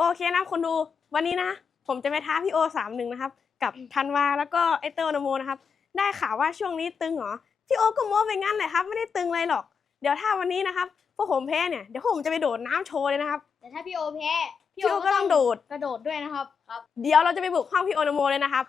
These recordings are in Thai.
โอเคนะคนดูวันนี้นะผมจะไปท้าพี่โอสามหนึ่งนะครับ กับธันวาแล้วก็ไอเตอร์โนโมนะครับ ได้ข่าวว่าช่วงนี้ตึงเหรอพี่โอก็โม้ไปงั้นแหละครับ ไม่ได้ตึงอะไรหรอก เดี๋ยวถ้าวันนี้นะครับพวกผมแพ้เนี่ยเดี๋ยวพวกผมจะไปโดดน้ำโชว์เลยนะครับแต่ถ้าพี่โอแพ้พี่โอก็ต้องโดดกระโดดด้วยนะครับครับเดี๋ยวเราจะไปบุกห้องพี่โอโนโมเลยนะครับ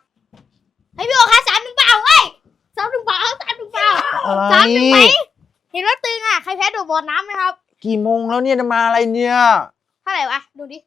ให้พี่โอคะสามหนึ่งเปล่าเว้ยสามหนึ่งเปล่าสามหนึ่งเปล่าอะไรสามหนึ่งไหมเห็นว่าตึงอะใครแพ้โดดบ่อน้ำไหมครับ กี่โมงแล้วเนี่ยจะมาอะไรเนี่ยเท่าไหร่วะดูดิ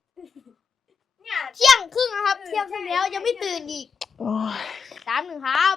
เที่ยงครึ่งนะครับ เที่ยงครึ่งแล้วยังไม่ตื่นอีกโอ้ยสามหนึ่งครับ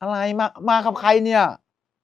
อะไรมามากับใครเนี่ย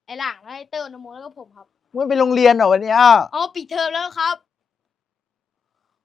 ไอหลังแล้วไอเตอร์นโมแล้วก็ผมครับไม่ไปโรงเรียนเหรอวันเนี้ยอ๋อปิดเทอมแล้วครับ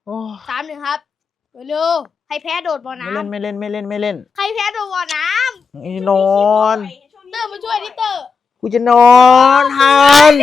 โอ้ยสามหนึ่งครับเร็วๆใครแพ้โดดบ่อไม่น้เล่นไม่เล่นไม่เล่นไม่เล่นำใครแพ้โดดบ่อน้ไอ้นอนำเตอร์มาช่วยดิเตอร์กูจะนอนทัน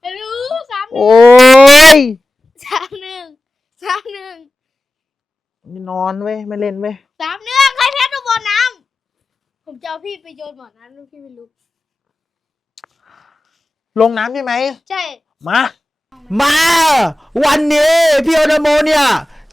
เร็วๆสามหนึ่งโอ้ยสามหนึ่งสามหนึ่งไม่ นอนเว้ยไม่เล่นเว้ยสามหนึ่งใครแพ้โดดบ่อน้ำผมจะเอาพี่ไปโยนบ่อน้ำลูกพี่ไม่รู้ลงน้ำใช่ไหม ใช่ มา มา วันนี้พี่โอนาโมเนี่ย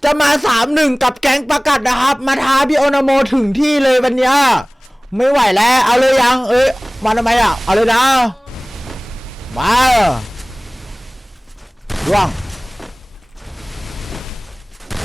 จะมาสามหนึ่งกับแก๊งประกัดนะครับ มาท้าพี่โอนาโมถึงที่เลยวันเนี้ยไม่ไหวแล้ว เอาเลยยัง เอ้ยมาทำไมอะ เอาเลยนะ มาล่วง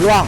ล่วง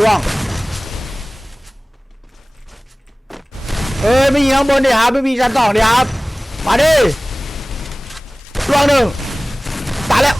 ล่วงเอ้ยไม่ยิงข้างบนดิครับไม่มีชั้นสองดิครับมาดิล่วงหนึ่งตายแล้ว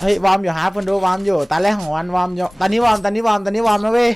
เฮ้ยวอร์มอยู่ครับคนดูวอร์มอยู่ตาแรกของวันวอร์มอยู่ตอนนี้วอร์มตอนนี้วอร์มตอนนี้วอร์มนะเว้ย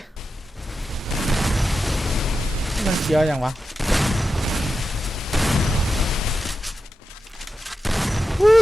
มันเชียวยังวะ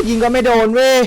ยิงก็ไม่โดนเว้ย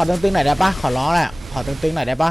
อตึงๆหน่อยได้ปะขอร้องแหละขอตึงๆหน่อยได้ปะ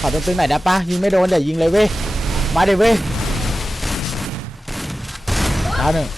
ขอตึงๆหน่อยได้ปะยิงไม่โดนเดี๋ยวยิงเลยเว้ยมาเดี๋ยวเว้ยดาวหนึ่ง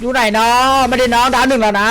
อยู่ไหนเนาะไม่ได้น้องดาวหนึ่งแล้วนะ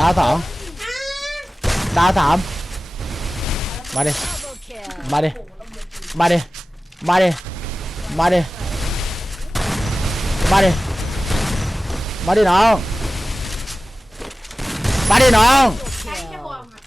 ดาวสอง ดาวสามมาดิมาดิมาดิมาดิมาดิมาดิมาดิน้องมาดิน้อง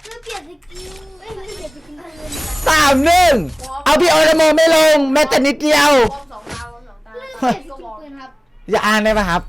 คือเปลี่ยนสกิลเอ้ยเปลี่ยนสกิลคืนสามหนึ่งเอาพี่โอลโมไม่ลงแม้แต่นิดเดียวเปลี่ยนสกิลปืนครับอย่าอ่านได้ปะครับ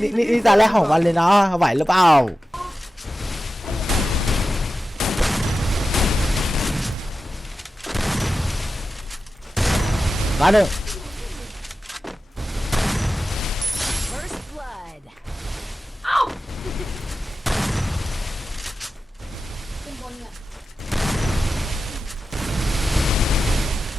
นี่นี่นี่ตาแรกของวันเลยเนาะไหวหรือเปล่า มา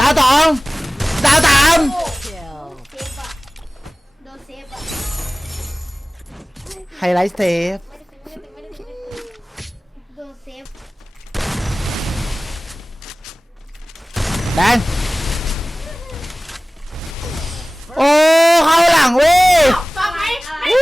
ดาวตองดาวตาม Kill. เซฟอะโดนเซฟอะไฮไลท์เซฟไม่ได้เป็นไม่ได้เป็นไม่ได้เป็นไม่ได้เป็นโดนเซฟแดงโอ้เข้าหลังเว้ยฟังไหมอู้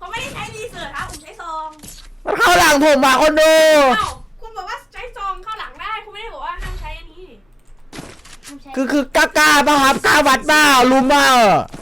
ผมไม่ได้ใช้รีเสิร์ชครับผมใช้ซองมันเข้าหลังผมอะคนดู เอ้าคุณบอกว่า คือคือกล้ากล้าป่ะครับกล้าวัดเปล่าลุมเปล่า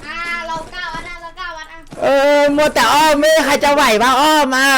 อ่าเรากล้าวัดนะเรากล้าวัดอะเออมัวแต่อ้อมไม่ใครจะไหวป่ะอ้อมมา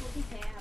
ผู้ที่แพ้ค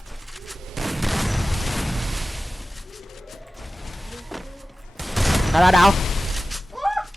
รับดาวดาว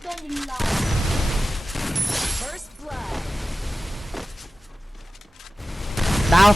โดนยิงหลอก First blood. ดาว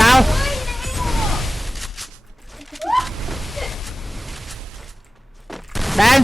ดาว เฮ้ยนายไอ้โง่ แดง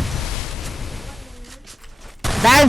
แดง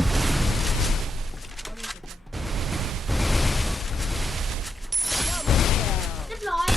เรียบร้อย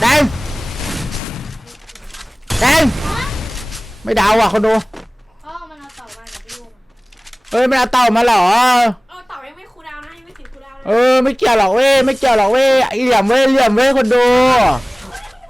โดนแตก ไม่ดาวอะคนดูอ๋อมันเอาเต่ามากับพี่โอเอ้ยไม่เอาเต่ามาเหรอ เออเต่ายังไม่คูลดาวน์นะยังไม่ถึงคูลดาวน์เลยเออไม่เกี่ยวหรอกเว้ยไม่เกี่ยวหรอกเว้ยไอ้เหลี่ยมเว้ยเหลี่ยมเว้ยคนดู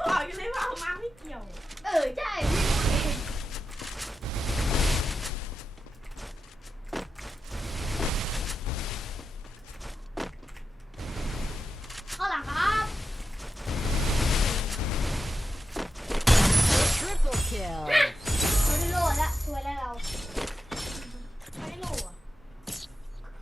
เต่าอยู่ในว่าเอามาไม่เกี่ยว เออใช่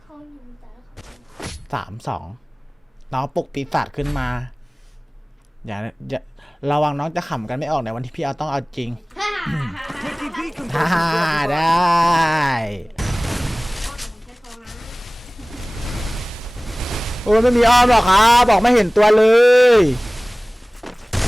เขาอยู่แต่ละเขาสามสองน้องปลุกปีศาจขึ้นมา อย่าอย่าระวังน้องจะขำกันไม่ออกในวันที่พี่เอาต้องเอาจริงฮ่าฮ่าได้ใช้ทองนะโอ้ยไม่มีอ้อมหรอกครับบอกไม่เห็นตัวเลย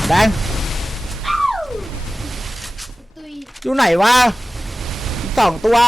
แดงตุยอยู่ไหนวะอีกสองตัว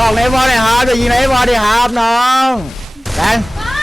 ออกเลนบอลหน่อยครับจะยิงเลนบอลดิครับน้องแดงป้า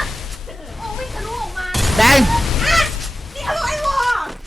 โอ้วิ่งทะลุออกมาแดงนี่ทะลุไอ้วอ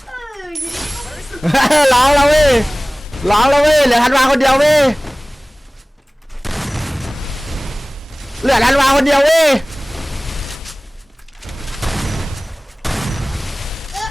เออยิงร้องแล้วเว้ยร้องแล้วเว้ยเหลือธันวาคนเดียวเว้ยเหลือธันวาคนเดียวเว้ยเอ๊ะ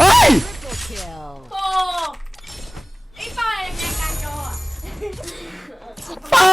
เฮ้ย โป้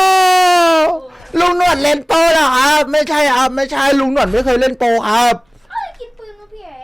ลุงหนวดเล่นโปเหรอครับ ไม่ใช่ครับ ไม่ใช่ลุงหนวดไม่เคยเล่นโปครับ เอ้ยกินปืนมาพี่เอ๋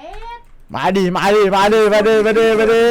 มาดิมาดิมาดิมาดิมาดิมาดิ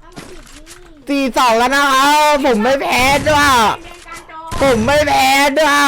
เอามาผิดนี่สี่สองแล้วนะครับผมไม่แพ้ด้วยในการจอผมไม่แพ้ด้วย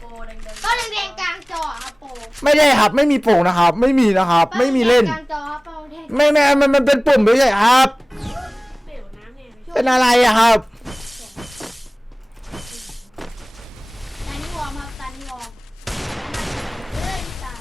โอ้แดงก็แดงๆกลางจอครับโปไม่ได้ครับ ไม่มีโป่งนะครับ ไม่มีนะครับ ไม่มีเล่น กลางจอครับโปแดงไม่ไม่มันมันเป็นปุ่มไม่ใช่ครับๆเปลวน้ำเนี่ยเป็นอะไรอะครับ ตานี่วอร์มครับตานี่วอร์มเอ้ยตาย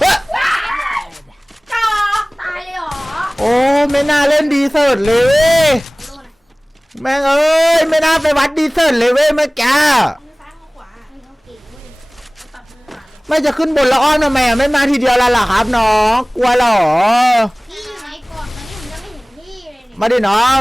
เฮ้ย จอ ตายเลยเหร อโอ้ไม่น่าเล่นดีเสิร์ตเลยแม่งเอ้ยไม่น่าไปวัดดีเสิร์ตเลยเว้ยเมื่อกี้ไม่จะขึ้นบนล้วอ้อมทำไมอะไม่มาทีเดียวแล้วล่ะครับน้องกลัวเหรอพี่อยู่ไหนก่อนตอนนี้ผมจะไม่เห็นพี่เลยเนี่ยมาดิน้อง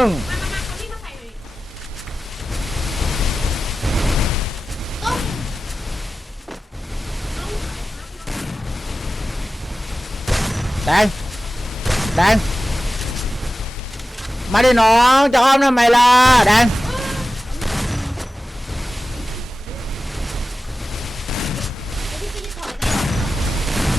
มาดิน้องจะอ้อมทำไมล่ะแดง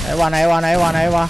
ไหนวะไหนวะไหนวะไหนวะ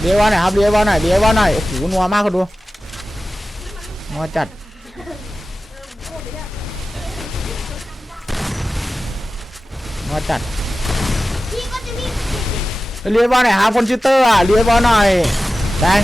เลี้ยววะหน่อยครับเลี้ยววะหน่อยเลี้ยววะหน่อยโอ้โหนัวมากเขาดูนัวจัดนัวจัด พี่ก็จะวิ่งพี่พี่เลี้ยววะหน่อยครับคนชื่อเตอร์อะเลี้ยววะหน่อยแดง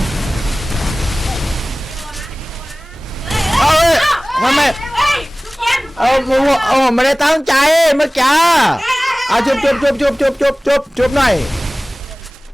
เอาเอ้ยไม่ไม่เฮ้ยเย็นเอาผมเอาผมไม่ได้ตั้งใจเมื่อกี้เอาจุบจุบจุบจุบจุบจุบจุบจุบหน่อย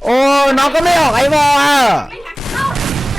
โอ้น้องก็ไม่ออกไอวอลอะไม่ทันเข้า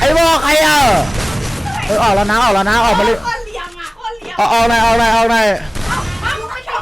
ไอวอลใครอะเออออกแล้วนะออกแล้วนะออกมาเลยคตรเหลี่ยมอะคตรเหลี่ยมออกออกหน่อยออกหน่อยออกหน่อยเอาเอาไม่ชอบ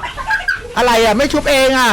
อะไรอะไม่ชุบเองอะ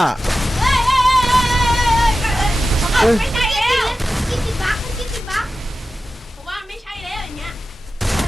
ไม่ใช่แล้วกินติดบักกินติดบักผมว่าไม่ใช่แล้วอย่างเงี้ย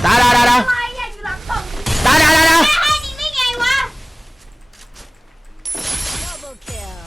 ดาดาดาดาอะไรอะอยู่หลังกล่องดาดาดาดาแม่ให้นี่ไม่ไงวะ Double kill.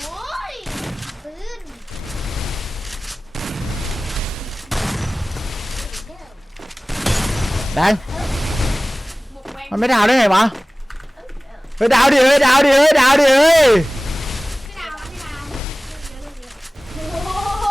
โอ้ยปืนแดงหมกแวงมันไม่ดาวได้ไงวะ เฮ้ยดาวดิเฮ้ยดาวดิเฮ้ยดาวดิเฮ้ยไม่ดาวไม่ดาวโอ้โห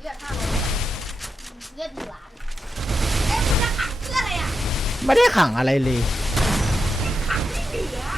เลือดห้าร้อยเลือดหนึ่งล้านเอ๊ะคุณจะขังเพื่ออะไรอะไม่ได้ขังอะไรเลยขังไม่เหลือ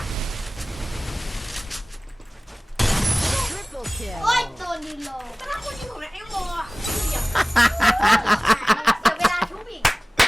Triple kill. โอ้ยโดนดีโลแต่ถ้าคุณยิงผมในไอ้โมอะคุณเหลี่ยมเสียเวลาทุบอีก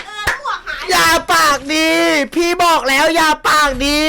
เออแล้วหัวหายอย่าปากดี พี่บอกแล้วอย่าปากดี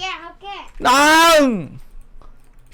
แก้ครับแก้น้อง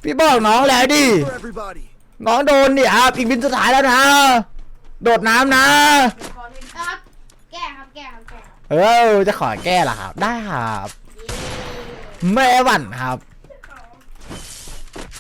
พี่บอกน้องแล้วดิ for everybody. น้องโดนเนี่ยครับอีกบินสุดท้ายแล้วนะ โดดน้ำนะครับ แก้ครับแก้ครับแก้ครับเออจะขอแก้ละครับ ได้ครับไม่หวั่นครับ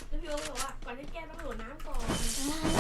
แล้วพี่โอก็บอกว่าก่อนที่แกต้องโดดน้ำก่อน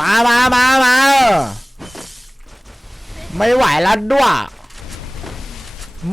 มามามามาไม่ไหวแล้วด้วย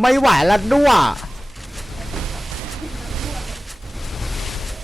ไม่ไหวแล้วด้วย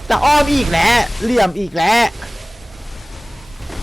จะอ้อมอีกแล้ว เหลี่ยมอีกแล้ว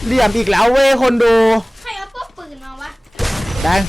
เหลี่ยมอีกแล้วเว้ยคนดู ใครเอาป๊อปปืนมาวะ แดง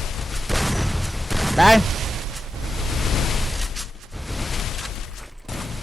แดง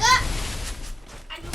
ก็อันนี้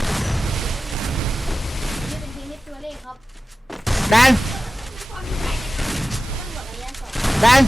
นี่เป็นทีมที่ตัวเลขครับแดงตำรวจระยะสอง แดง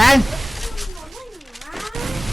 ดง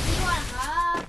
นี่ว่าครับ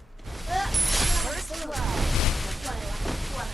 เตัวอะไรวะตัวอะไร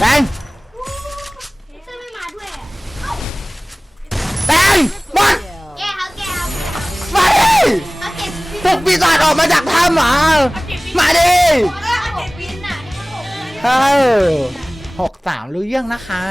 แดงเต้ยไม่มาด้วยอะแดงหมด Kill. แก้ครับแก้ครับมาดิเอาเจ็ดวินพวกปีศาจออกมาจากถ้ำเหรอมาดิเออเอาดิหกสามรู้เรื่องนะคะ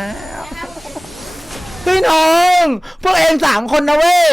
พี่น้อง พวกเองสามคนนะเว้ย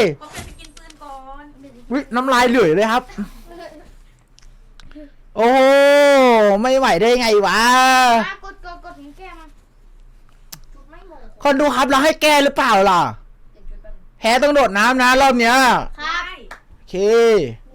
วิน้ำลายเหลือยเลยครับ โอ้โหไม่ไหวได้ไงวะ มากดกดกดถึงแก้มากดไม่หมดคนดูครับเราให้แก้หรือเปล่าล่ะ แพ้ต้องโดดน้ำนะรอบเนี้ยครัได้บโอเค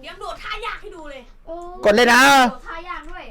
เดี๋ยวโดดท่ายากให้ดูเลยโอ้กดเลยนะ โดดท่ายากด้วย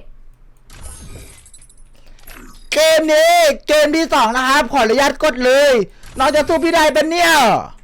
เกมนี้เกมที่สองนะครับ ขออนุญาตกดเลยน้องจะสู้พี่ได้เป็นเนี่ยไ